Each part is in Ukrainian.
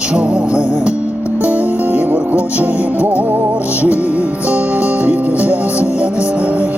Чове і буркоче, і борчить, звідки взявся, я не знаю.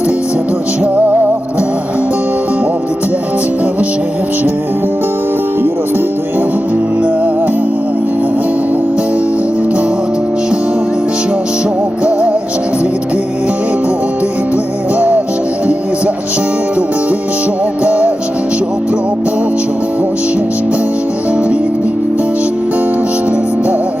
хочеш, біг мій вічний, тож не знай,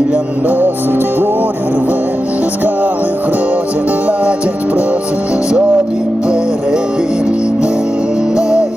Ілля носить буря рве, скали грозять, натять просить собі береги мене.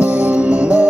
Мене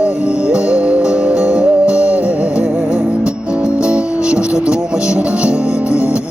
Що ж ти думаєш, що ти жити,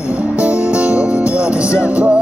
що питатися про?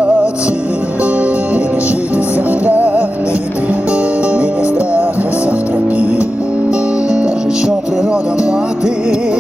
подолати,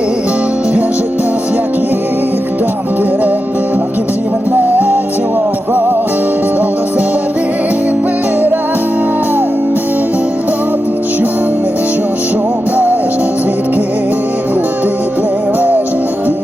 каже нас, як їх там тире, а в кінці мене цілого знов до себе підбира. Хто ти чує, що шукаєш, звідки куди пливеш,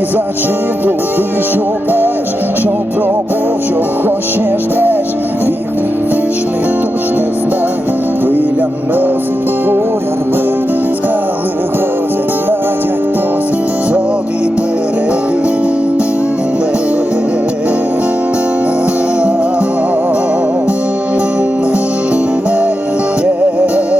і за чим туди шукаєш, що пробув, що хочеш теж, вік вічний точно знай, хвиля носить.